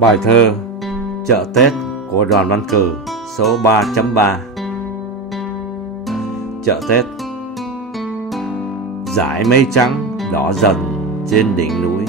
Bài thơ Chợ Tết của Đoàn Văn Cử, số 3.3 Chợ Tết. Giải mây trắng đỏ dần trên đỉnh núi.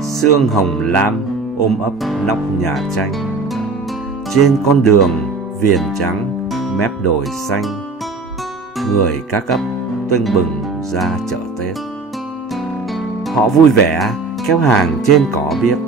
Sương hồng lam ôm ấp nóc nhà tranh. Trên con đường viền trắng mép đồi xanh, Người các cấp tưng bừng ra chợ Tết. Họ vui vẻ kéo hàng trên cỏ biếc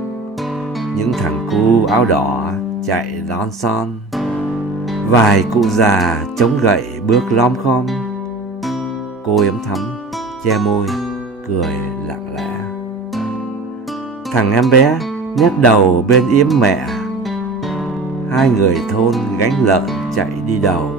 những thằng cu áo đỏ chạy lon son. Vài cụ già chống gậy bước lom khom. Cô yếm thắm che môi, cười lặng lẽ. Thằng em bé nét đầu bên yếm mẹ. Hai người thôn gánh lợn chạy đi đầu.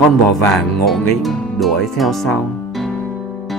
Con bò vàng ngộ nghĩnh đuổi theo sau.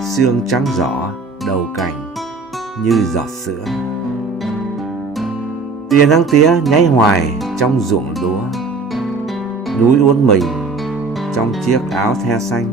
Xương trắng rõ, đầu cành như giọt sữa tia nắng tía nháy hoài trong ruộng lúa. Núi uốn mình trong chiếc áo the xanh.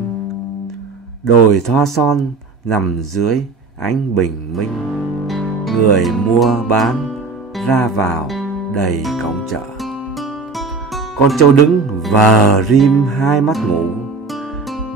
Đồi thoa son nằm dưới ánh bình minh. Người mua bán ra vào đầy cổng chợ. Con trâu đứng vờ rim hai mắt ngủ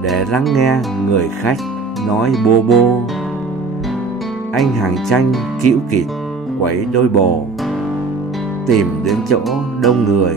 để lắng nghe người khách nói bô bô. Anh hàng tranh kĩu kịt quẩy đôi bồ tìm đến chỗ đông người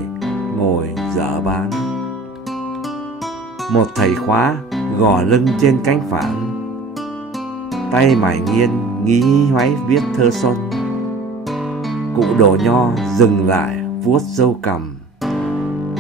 ngồi dở bán một thầy khóa gò lưng trên cánh phản. Tay mải nghiên nghĩ hoáy viết thơ xuân cụ đồ nho dừng lại vuốt râu cầm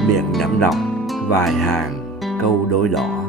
miệng nhắm đọc vài hàng câu đối đỏ.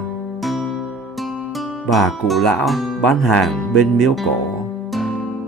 Bà cụ lão bán hàng bên miếu cổ.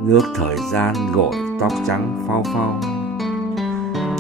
Nước thời gian gội tóc trắng phao phao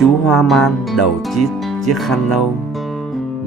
chú hoa man đầu chít chiếc khăn nâu,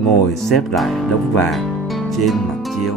ngồi xếp lại đống vàng trên mặt chiếu.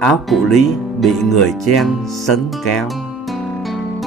Áo cụ lý bị người chen sấn kéo.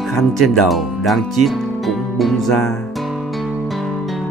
Khăn trên đầu đang chít cũng bung ra.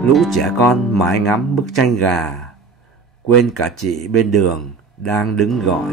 Lũ trẻ con mãi ngắm bức tranh gà, quên cả chị bên đường đang đứng gọi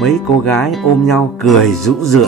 mấy cô gái ôm nhau cười rũ rượi.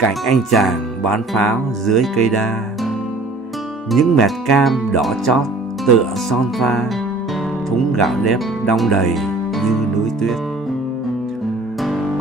Cạnh anh chàng bán pháo dưới cây đa. Những mẹt cam đỏ chót tựa son pha. Thúng gạo nếp đong đầy như núi tuyết.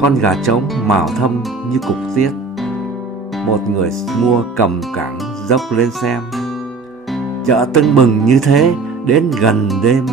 Con gà trống màu thâm như cục tiết. Một người mua cầm cẳng dốc lên xem. Chợ tưng bừng như thế, đến gần đêm.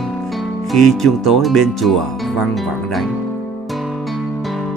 Khi chuông tối bên chùa văng vẳng đánh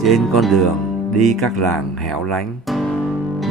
trên con đường đi các làng hẻo lánh,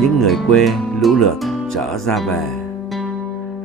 những người quê lũ lượt trở ra về.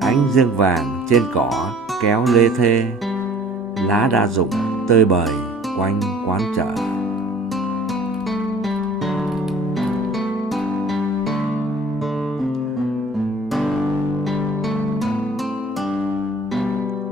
Ánh dương vàng trên cỏ kéo lê thê, lá đa dụng tơi bời quanh quán chợ.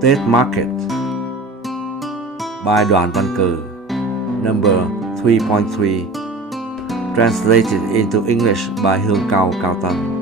Tết Market by Đoàn Văn Cử, number 3.3 translated into English by Cao Tân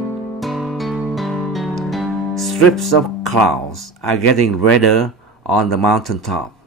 Strips of clouds are getting redder on the mountain top.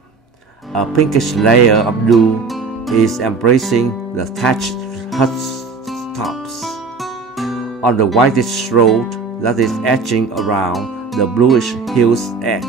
A pinkish layer of dew is embracing the thatched hut tops. On the whitish road that is etching around the bluish hill's edge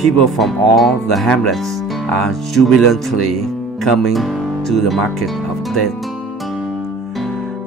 people from all the hamlets are jubilantly coming to the market of Tết.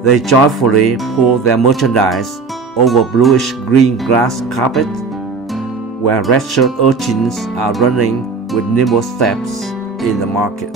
They joyfully pour their merchandise over bluish green grass carpet, where red-shirt urchins are running with nimble steps in the market,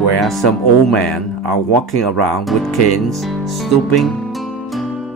where some old men are walking around with canes, stooping.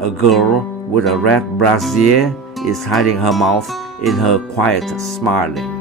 A girl with a red brassiere is hiding her mouth in her quiet smiling.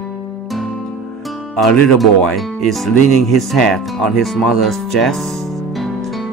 A little boy is leaning his head on his mother's chest.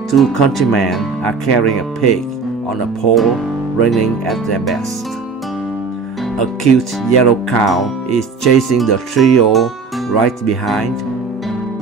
Two countrymen are carrying a pig on a pole, running at their best. A cute yellow cow is chasing the trio right behind.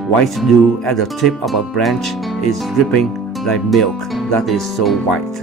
White dew at the tip of a branch is dripping like milk that is so white.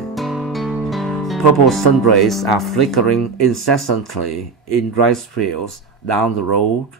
Purple sunrays are flickering incessantly in rice fields down the road.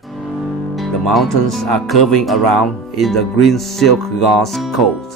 The mountains are curving around in the green silk gauze coat.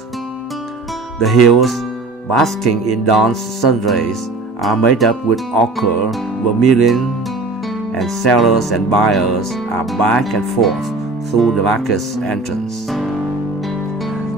The hills, basking in dawn's sunrays, are made up with ochre, vermilion, and sellers and buyers are back and forth through the market's entrance.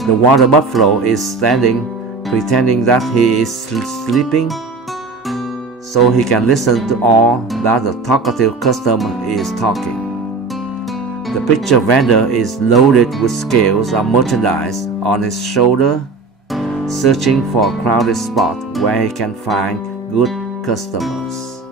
The water buffalo is standing, pretending that he is sleeping, so he can listen to all that the talkative customer is talking. The picture vendor is loaded with scales of merchandise on his shoulder, searching for a crowded spot where he can find good customers.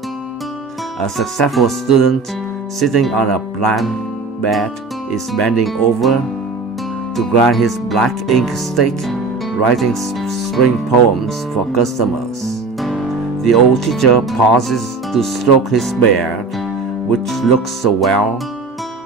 A successful student sitting on a blank bed is bending over to grind his black ink stick, writing spring poems for customers. The old teacher pauses to stroke his beard, which looks so well,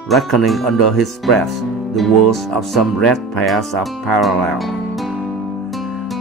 reckoning under his breath the words of some red pairs of parallel.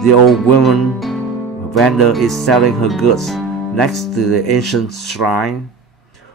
The old woman vendor is selling her goods next to the ancient shrine,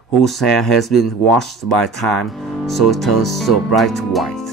whose hair has been washed by time so it turns so bright white.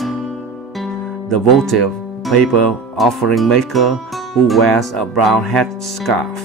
The votive paper offering maker who wears a brown hat scarf,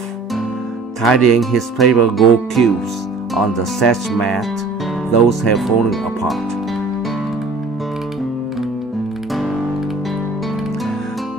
tidying his paper gold cubes on the sedge mat, those have fallen apart.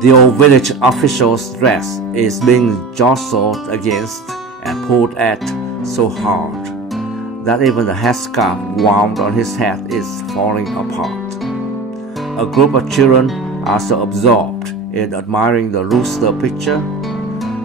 The old village official's dress is being jostled against and pulled at so hard that even the headscarf wound on his head is falling apart. A group of children are so absorbed in admiring the rooster picture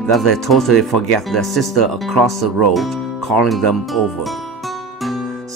that they totally forget their sister across the road calling them over.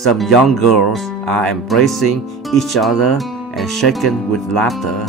Some young girls are embracing each other and shaken with laughter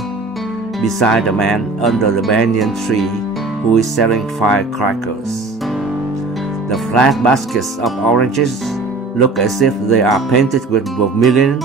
beside the man under the banyan tree who is selling firecrackers. The flat baskets of oranges look as if they are painted with vermilion.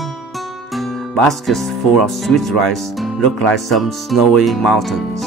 Baskets full of sweet rice look like some snowy mountains.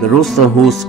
The rooster whose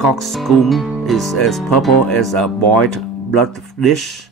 cockscomb is as purple as a boiled blood dish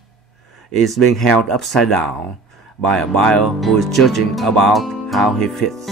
is being held upside down by a buyer who is judging about how he fits.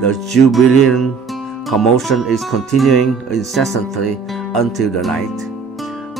The jubilant commotion is continuing incessantly until the night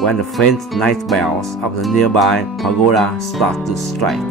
when the faint night bells of the nearby pagoda start to strike.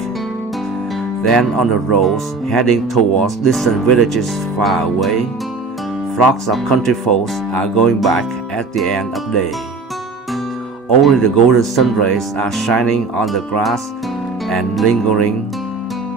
Then on the roads heading towards distant villages far away, flocks of country folks are going back at the end of day. Only the golden sun rays are shining on the grass and lingering,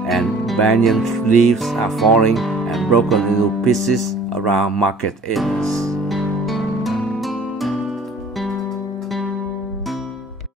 and banyan leaves are falling and broken into pieces around market inns.